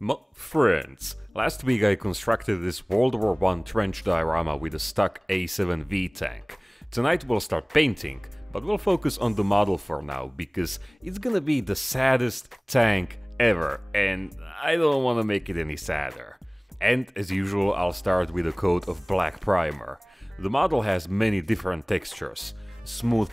My friends, last week I constructed this World War I trench diorama with a stuck A7V tank. Tonight we'll start painting, but we'll focus on the model for now, because it's gonna be the saddest tank ever, and I don't wanna make it any sadder. And as usual, I'll start with a coat of black primer. The model has many different textures, smooth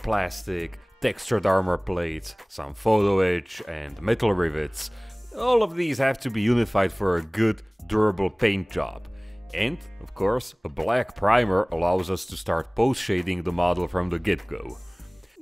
plastic, textured armor plates, some photo etch and metal rivets, all of these have to be unified for a good, durable paint job. And, of course, a black primer allows us to start post-shading the model from the get-go.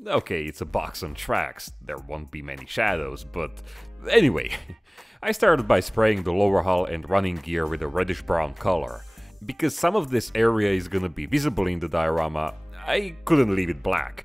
Okay, it's a box on tracks, there won't be many shadows, but anyway. I started by spraying the lower hull and running gear with a reddish brown color. Because some of this area is gonna be visible in the diorama, I couldn't leave it black,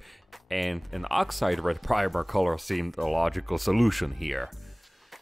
and an oxide red primer color seemed a logical solution here.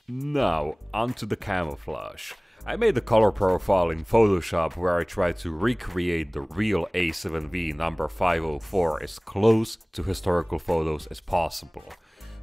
Now, onto the camouflage. I made a color profile in Photoshop where I tried to recreate the real A7V number 504 as close to historical photos as possible.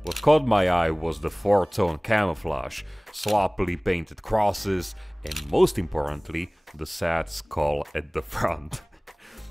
What caught my eye was the four-tone camouflage, sloppily painted crosses, and most importantly, the sad skull at the front.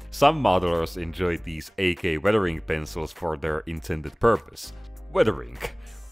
Some modelers enjoyed these AK weathering pencils for their intended purpose, weathering.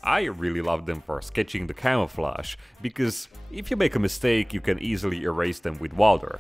I really love them for sketching the camouflage, because if you make a mistake you can easily erase them with water.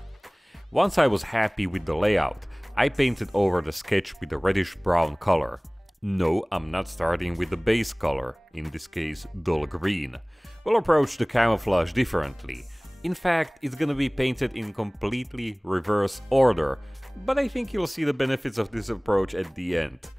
Once I was happy with the layout, I painted over the sketch with a reddish brown color. No, I'm not starting with the base color, in this case dull green. We'll approach the camouflage differently. In fact, it's gonna be painted in completely reverse order, but I think you'll see the benefits of this approach at the end.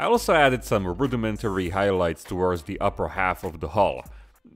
I also added some rudimentary highlights towards the upper half of the hull.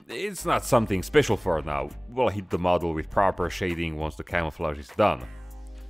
It's not something special for now, we'll hit the model with proper shading once the camouflage is done.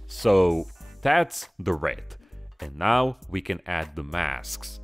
So that's the red. And now we can add the masks.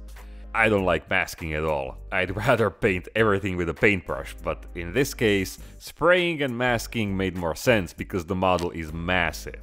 I don't like masking at all. I'd rather paint everything with a paintbrush, but in this case, spraying and masking made more sense because the model is massive.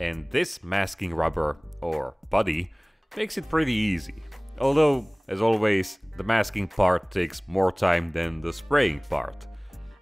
And this masking rubber, or putty, makes it pretty easy. Although, as always, the masking part takes more time than the spraying part.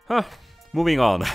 Huh, moving on.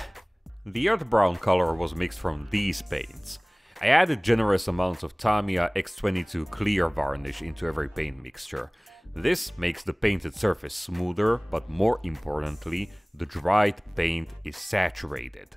The earth brown color was mixed from these paints. I added generous amounts of Tamiya X22 clear varnish into every paint mixture. This makes the painted surface smoother, but more importantly, the dried paint is saturated.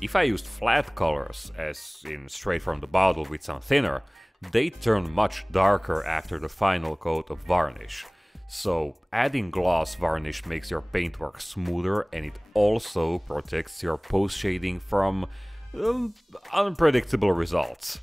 If I used flat colors, as in straight from the bottle with some thinner, they turn much darker after the final coat of varnish. So adding gloss varnish makes your paintwork smoother and it also protects your post shading from um, unpredictable results.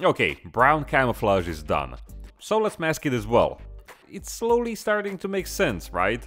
Okay, brown camouflage is done. So let's mask it as well. It's slowly starting to make sense, right?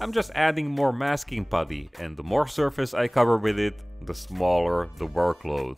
I'm just adding more masking putty and the more surface I cover with it, the smaller the workload.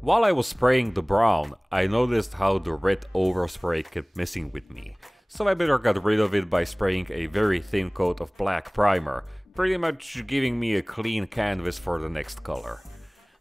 While I was spraying the brown, I noticed how the red overspray kept messing with me. So I better got rid of it by spraying a very thin coat of black primer, pretty much giving me a clean canvas for the next color.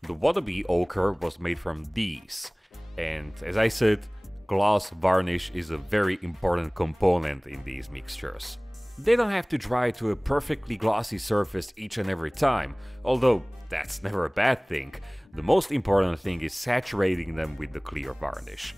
The Wadabi ochre was made from these, and as I said, gloss varnish is a very important component in these mixtures. They don't have to dry to a perfectly glossy surface each and every time, although that's never a bad thing. The most important thing is saturating them with the clear varnish.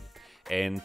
And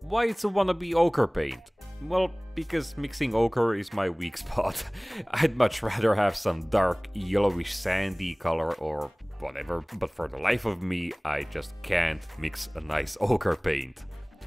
why it's a wannabe ochre paint? Well, because mixing ochre is my weak spot. I'd much rather have some dark yellowish sandy color or whatever, but for the life of me, I just can't mix a nice ochre paint.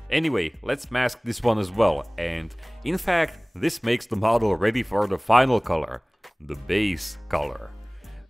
Anyway, let's mask this one as well, and in fact, this makes the model ready for the final color, the base color.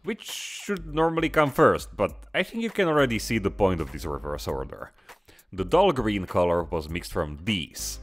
Which should normally come first, but I think you can already see the point of this reverse order. The dull green color was mixed from these.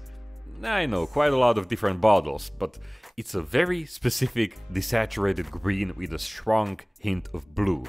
I know, quite a lot of different bottles, but it's a very specific desaturated green with a strong hint of blue.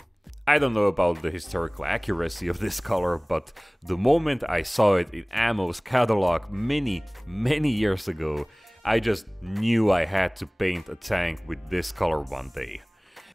I don't know about the historical accuracy of this color, but the moment I saw it in Ammo's catalog many, many years ago, I just knew I had to paint a tank with this color one day.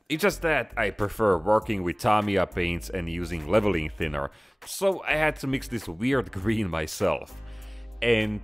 It's just that I prefer working with Tamiya paints and using leveling thinner, so I had to mix this weird green myself. And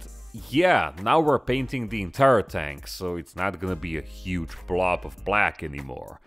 yeah, now we're painting the entire tank, so it's not gonna be a huge blob of black anymore.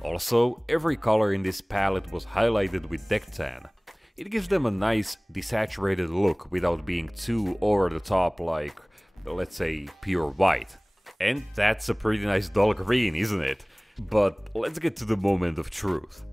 Also, every color in this palette was highlighted with Deck Tan. It gives them a nice desaturated look without being too over the top like, let's say, pure white. And that's a pretty nice dull green, isn't it? But let's get to the moment of truth.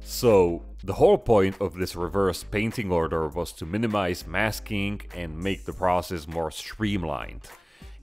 So, the whole point of this reverse painting order was to minimize masking and make the process more streamlined.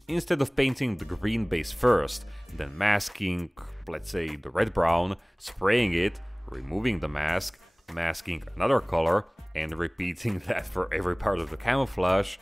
Instead of painting the green base first, then masking, let's say the red-brown, spraying it, removing the mask, masking another color, and repeating that for every part of the camouflage,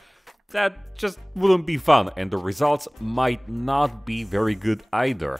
that just wouldn't be fun and the results might not be very good either.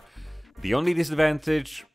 The only disadvantage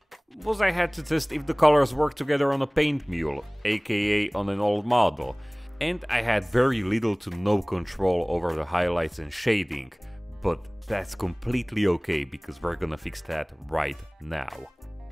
was I had to test if the colors work together on a paint mule, aka on an old model, and I had very little to no control over the highlights and shading, but that's completely okay because we're gonna fix that right now.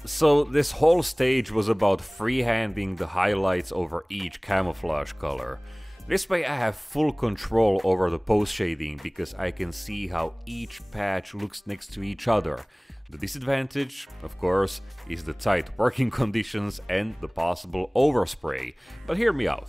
So this whole stage was about freehanding the highlights over each camouflage color. This way I have full control over the post shading because I can see how each patch looks next to each other. The disadvantage, of course, is the tight working conditions and the possible overspray. But hear me out.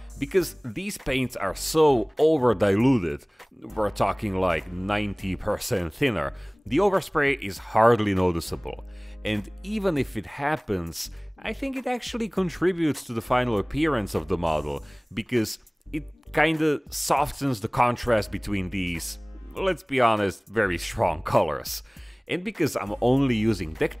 Because these paints are so over diluted, we're talking like 90% thinner, the overspray is hardly noticeable. And even if it happens, I think it actually contributes to the final appearance of the model, because it kinda softens the contrast between these, let's be honest, very strong colors. And because I'm only using Deck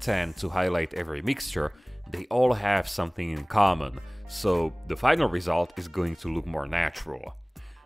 Tan to highlight every mixture, they all have something in common, so the final result is going to look more natural.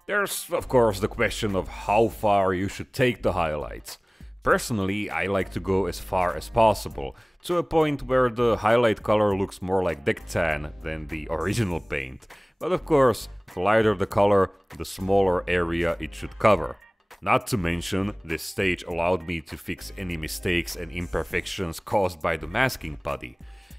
There's of course the question of how far you should take the highlights. Personally, I like to go as far as possible, to a point where the highlight color looks more like Deck Tan than the original paint. But of course, the lighter the color, the smaller area it should cover. Not to mention, this stage allowed me to fix any mistakes and imperfections caused by the masking putty.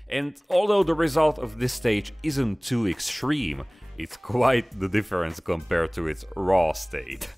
And although the result of this stage isn't too extreme, it's quite the difference compared to its raw state.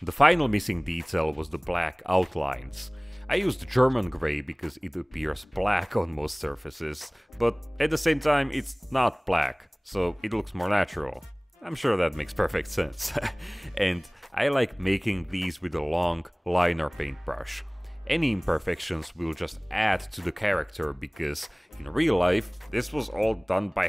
The final missing detail was the black outlines. I used German grey because it appears black on most surfaces, but at the same time it's not black, so it looks more natural. I'm sure that makes perfect sense. and I like making these with a long liner paintbrush. Any imperfections will just add to the character because in real life this was all done by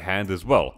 hand as well.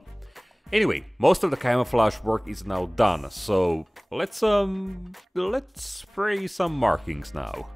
Anyway, most of the camouflage work is now done, so let's um let's spray some markings now.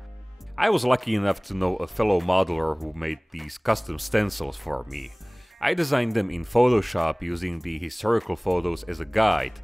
I was lucky enough to know a fellow modeler who made these custom stencils for me. I designed them in Photoshop using the historical photos as a guide,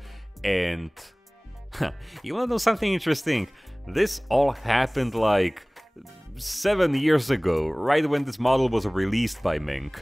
and you wanna know something interesting? This all happened like 7 years ago, right when this model was released by Meng.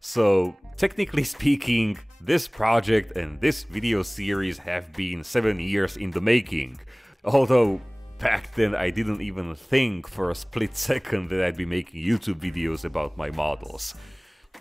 So, technically speaking, this project and this video series have been 7 years in the making. Although, back then I didn't even think for a split second that I'd be making YouTube videos about my models.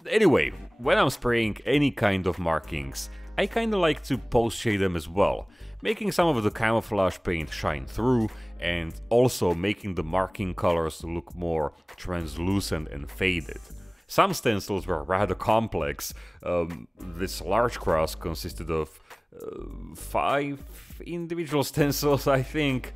Anyway, when I'm spraying any kind of markings, I kinda like to post shade them as well, making some of the camouflage paint shine through and also making the marking colors look more translucent and faded. Some stencils were rather complex. Um, this large cross consisted of uh, five individual stencils, I think.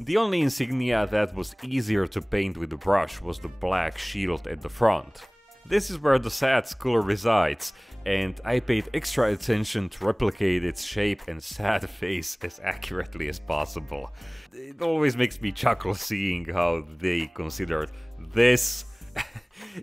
The only insignia that was easier to paint with the brush was the black shield at the front. This is where the sad skull resides, and I paid extra attention to replicate its shape and sad face as accurately as possible. It always makes me chuckle seeing how they considered this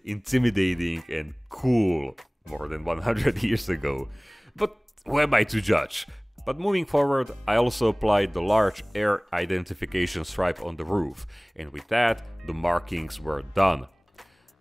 intimidating and cool more than 100 years ago. But who am I to judge? But moving forward, I also applied the large air identification stripe on the roof, and with that, the markings were done.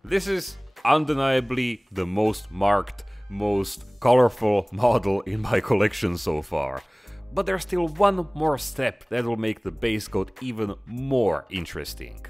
This is undeniably the most marked, most colorful model in my collection so far. But there's still one more step that will make the base coat even more interesting.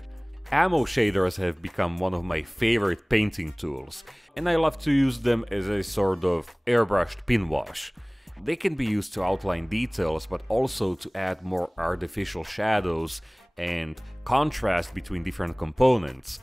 Ammo shaders have become one of my favorite painting tools, and I love to use them as a sort of airbrushed pin wash. They can be used to outline details, but also to add more artificial shadows and contrast between different components.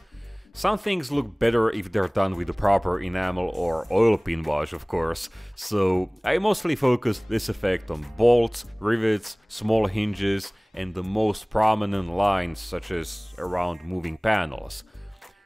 Some things look better if they're done with the proper enamel or oil pin wash of course, so I mostly focused this effect on bolts, rivets, small hinges and the most prominent lines such as around moving panels.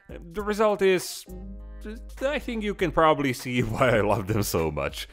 The result is... I think you can probably see why I love them so much.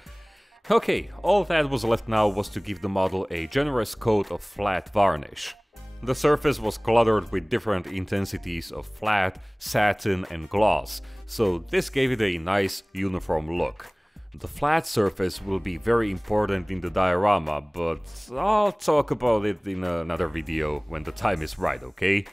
Okay, all that was left now was to give the model a generous coat of flat varnish. The surface was cluttered with different intensities of flat, satin and gloss, so this gave it a nice uniform look. The flat surface will be very important in the diorama, but I'll talk about it in another video when the time is right, okay?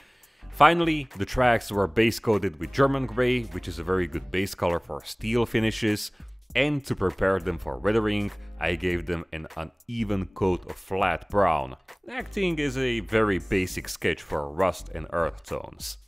Finally, the tracks were base coated with German grey, which is a very good base color for steel finishes, and to prepare them for weathering, I gave them an uneven coat of flat brown, acting as a very basic sketch for rust and earth tones.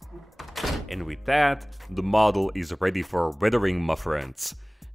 And with that, the model is ready for weathering my friends.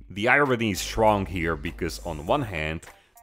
The irony is strong here because on one hand,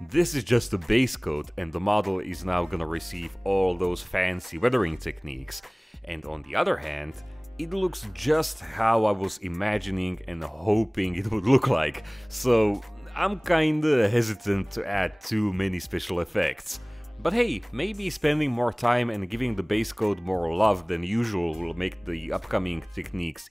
this is just a base coat and the model is now gonna receive all those fancy weathering techniques, and on the other hand, it looks just how I was imagining and hoping it would look like, so I'm kinda hesitant to add too many special effects. But hey, maybe spending more time and giving the base code more love than usual will make the upcoming techniques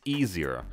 easier.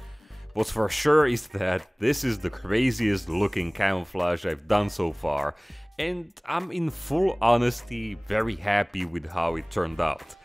What's for sure is that this is the craziest looking camouflage I've done so far, and I'm in full honesty very happy with how it turned out.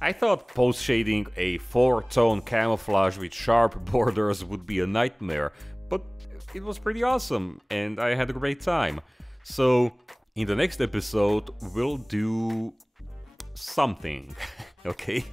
I thought post-shading a 4-tone camouflage with sharp borders would be a nightmare, but it was pretty awesome and I had a great time. So in the next episode we'll do something, okay?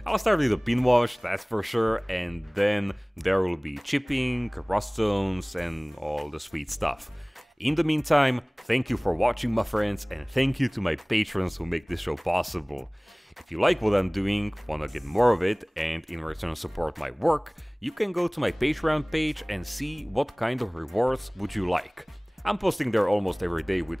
I'll start with a pin wash, that's for sure, and then there will be chipping, rust zones and all the sweet stuff. In the meantime, thank you for watching my friends and thank you to my patrons who make this show possible. If you like what I'm doing, wanna get more of it, and in return support my work, you can go to my Patreon page and see what kind of rewards would you like. I'm posting there almost every day with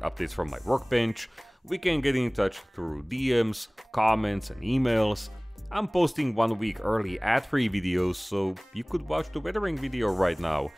updates from my workbench, we can get in touch through DMs, comments and emails. I'm posting one week early ad-free videos, so you could watch the weathering video right now.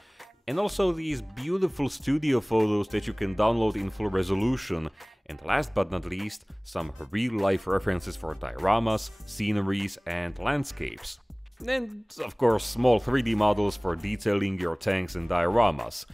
And also these beautiful studio photos that you can download in full resolution and last but not least, some real-life references for dioramas, sceneries and landscapes. And of course small 3D models for detailing your tanks and dioramas.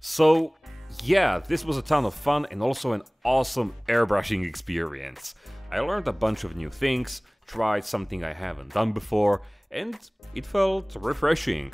So yeah, this was a ton of fun and also an awesome airbrushing experience. I learned a bunch of new things, tried something I haven't done before, and it felt refreshing.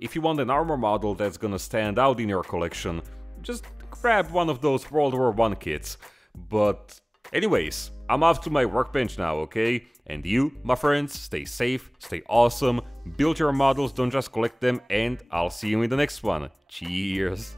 If you want an armor model that's gonna stand out in your collection, just grab one of those World War I kits. But anyways, I'm off to my workbench now, okay? And you, my friends, stay safe, stay awesome, build your models, don't just collect them, and I'll see you in the next one. Cheers!